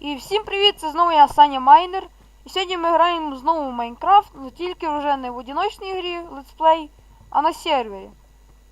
І всім привіт! Це знову я Саня Майнер. І сьогодні ми граємо знову в Майнкрафт, але тільки вже не в одиночній грі летсплей, а на сервері.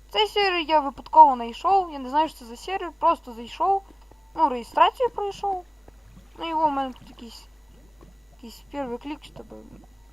Цей сервер я випадково знайшов, я не знаю, що це за сервер, просто зайшов, ну, реєстрацію пройшов. Ну і у мене тут якийсь, якийсь перший клік, щоб,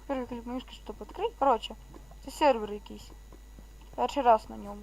перший клік мишки, щоб відкрити. Коротше, це сервер якийсь. Перший раз на ньому.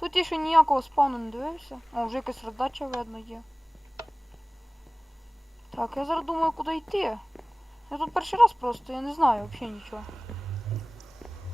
Тут я ще ніякого спавну не дивився. О, вже якась роздача видно є. Так, я зараз думаю, куди йти. Я тут перший раз просто, я не знаю взагалі нічого.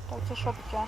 Так, це що таке?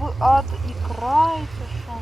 В ад і край, це що?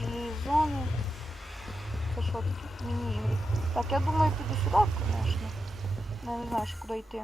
Железони. Це що таке? Міні-ігри. Так, я думаю, піду сюди, звісно. Я не знаю, що куди йти.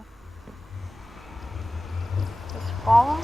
Це спаун.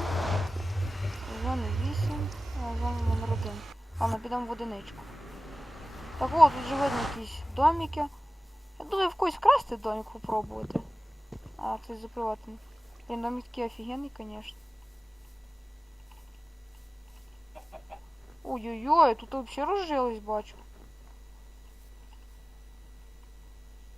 Зони 8, а зона номер 1. Ладно, підемо в одиничку. Так от, тут же видно якісь домики. Я думаю, в когось вкрасти домик попробувати. А, це заприватний. Блін, домик такий офігенний, конечно. Ой-ой-ой, тут вообще розжились, бачу.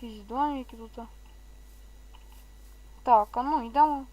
Якісь домики тут. Так, а ну йдемо.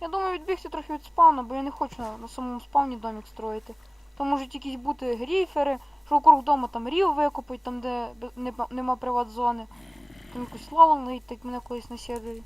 Я думаю відбігти трохи від спавна, бо я не хочу на, на самому спавні домик строїти. Там можуть якісь бути гріфери, що округ дома там рів викопають, там де нема, приват-зони. Там якусь лаву так мене колись на сервері.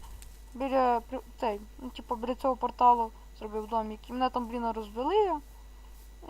Біля цей, ну, типу, біля цього порталу зробив домик. І мене там, блін, розвели.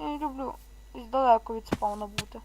Я люблю далеко від спавна бути.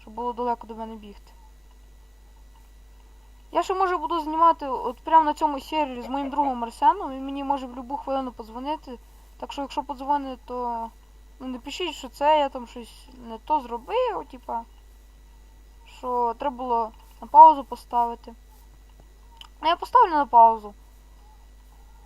Щоб було далеко до мене бігти. Я ще може буду знімати от прямо на цьому сервері з моїм другом Арсеном. Він мені може в будь-яку хвилину подзвонити. Так що якщо подзвонить, то ну, не пишіть, що це я там щось не то зробив, типа. Що треба було на паузу поставити. Ну я поставлю на паузу.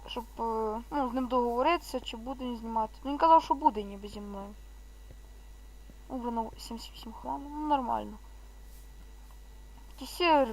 Щоб е, ну, з ним договоритися, чи буде він знімати. Ну він казав, що буде ніби зі мною. На 77 хвилин, ну нормально. Тісер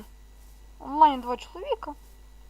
онлайн два чоловіка.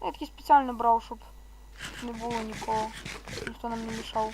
Я такий спеціально брав, щоб не було нікого. Ніхто нам не мішав.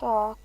Так.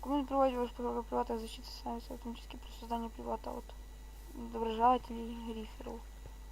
Кому приводить ваш привата защиты становится автоматически при создании привата от доброжелателей гриферов.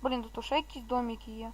Блін, тут ще якісь домики є.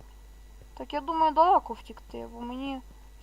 Так я думаю далеко втікти, бо мені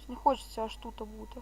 не хочеться аж тут бути.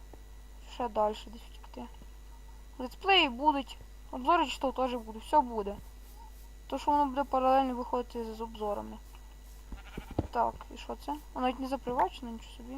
Ще далі десь втікти. Летсплеї будуть, обзори читав теж будуть, все буде. То що воно буде паралельно виходити з обзорами. Так, і що це? Воно навіть не запривачено, нічого собі.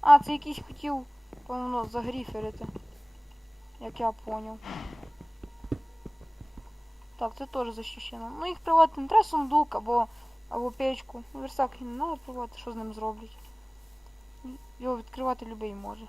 А, це якийсь хотів, по-моєму, загріферити. Як я поняв. Так, це теж захищено. Ну їх привати не треба сундук або, або печку. Ну, верстак не треба привати, що з ним зроблять. Його відкривати любий може.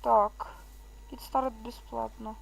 Так. Кідстарт безплатно.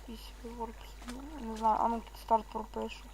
Якийсь ну, Не знаю, а ну кідстарт пропишу.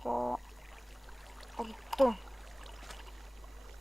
Старт.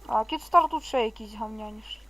А, кідстарт тут ще якийсь гавняніший.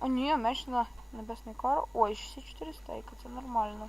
О, ні, меч на небесний кар. Ой, 64 стейка, це нормально.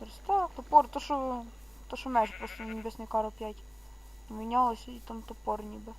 Верстак, топор, то що. То що меч просто на небесний кар 5. Мінялося і там топор ніби.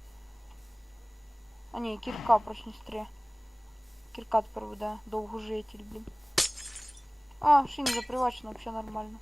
А ні, кірка прочність 3. Кірка тепер буде довгожитель, блін. А, не запривачено, взагалі нормально.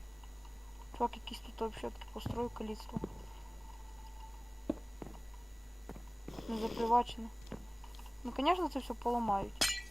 Чувак якийсь тут вообще таки построїв каліцтво. Не запривачено. Ну, звісно, це все поламають.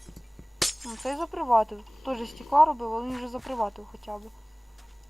Ну, це і заприватив. Теж стекла робив, але він вже заприватив хоча б.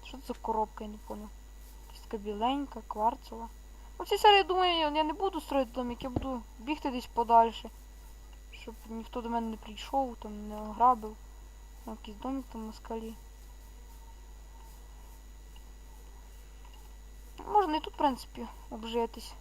Що це за коробка, я не понял. Така біленька, кварцева. Ну, цій серії, думаю, я я не буду строїти домик, я буду бігти десь подальше. Щоб ніхто до мене не прийшов, там не ограбив. Ну, якийсь домик там на скалі. Можна і тут, в принципі, обжитись.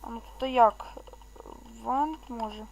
А ну тут як? Вант може.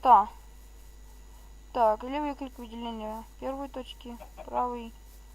Та. Так, левый клик выделения первой точки, правый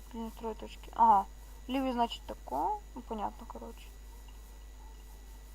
выделение второй точки. Ага. Левый значит такое. Ну понятно, короче.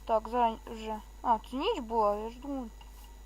Так, зараз вже. А, це ніч була, я ж думаю.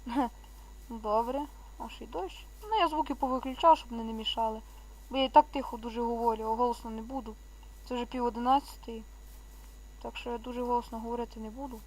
Ну, Добре. А ще й дощ. Ну я звуки повиключав, щоб вони не мішали. Бо я і так тихо дуже говорю, а голосно не буду. Це вже пів одинадцятої. Так що я дуже голосно говорити не буду.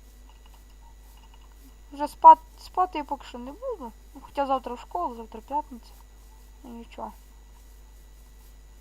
Вже спати, спати я поки що не буду. Ну, хоча завтра в школу, завтра п'ятниця. Ну нічого.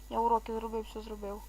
Я уроки зробив, все зробив.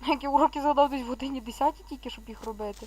Як я уроки згадав десь в годині 10 тільки, щоб їх робити.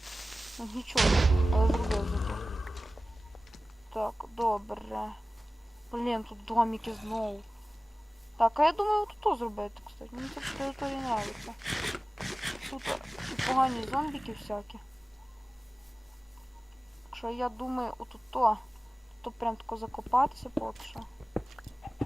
Ну нічого, але зробив зато. Так, добре. Блін, тут домики знову. Так, а я думаю, тут то зробити, кстати. Мені ця територія нравиться. Тут погані зомбіки всякі. Що я думаю, отут то. Тут прям тако закопатися поки що.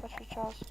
Перший час.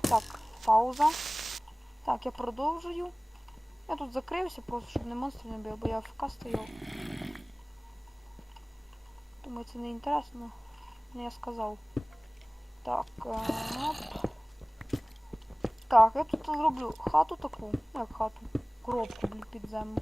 Так, пауза. Так, я продовжую. Я тут закрився, просто щоб не монстрів не бив, бо я в ФК стояв. Думаю, це не інтересно. Я сказав. Так, е, оп. Так, я тут зроблю хату таку. Як хату. Коробку, блін, підземну.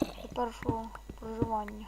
Для першого проживання.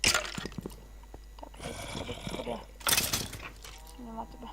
Так, ходи, ходи. Нема тебе.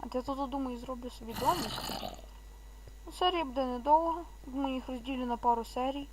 А я тут думаю зроблю собі домик. Ну, серія буде недовго. Думаю, їх розділю на пару серій.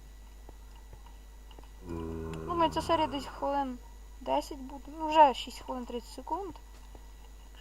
Думаю, ця серія десь хвилин 10 буде. Ну вже 6 хвилин 30 секунд.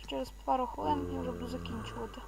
Через пару хвилин я вже буду закінчувати.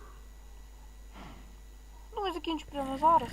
Ну, я закінчу прямо зараз.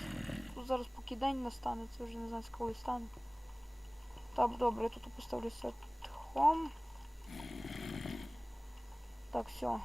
Тут зараз поки день настане, це вже не знаю, коли стане. Так, добре, я тут поставлю set home. Так, все.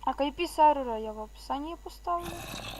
А IP сервера я в описанні поставлю.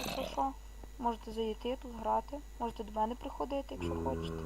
Якщо що. Можете зайти тут грати. Можете до мене приходити, якщо хочете.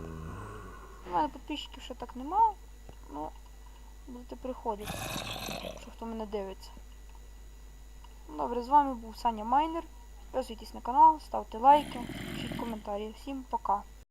У мене підписчиків ще так нема. Ну, будете приходити. Якщо хто мене дивиться. Добре, з вами був Саня Майнер. Підписуйтесь на канал, ставте лайки, пишіть коментарі. Всім пока.